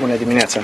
Bună dimineața!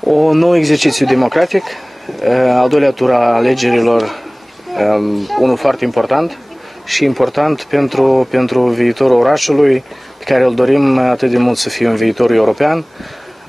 O nou exercițiu democratic, uh, al doilea tur a alegerilor, um, unul foarte important și important pentru, pentru viitorul orașului, pe care îl dorim atât de mult să fie un viitor european,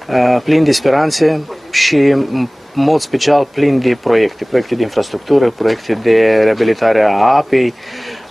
uh, plin de speranțe și în mod special plin de proiecte, proiecte de infrastructură, proiecte de reabilitare a apei,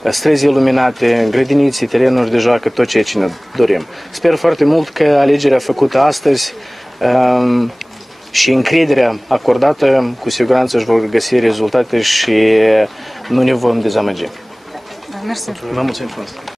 străzi iluminate, grădiniții, terenuri de joacă, tot ceea ce ne dorim. Sper foarte mult că alegerea făcută astăzi um, și încrederea acordată cu siguranță își vor găsi rezultate și nu ne vom dezamăgi. Mersi. Vă mulțumim frumos!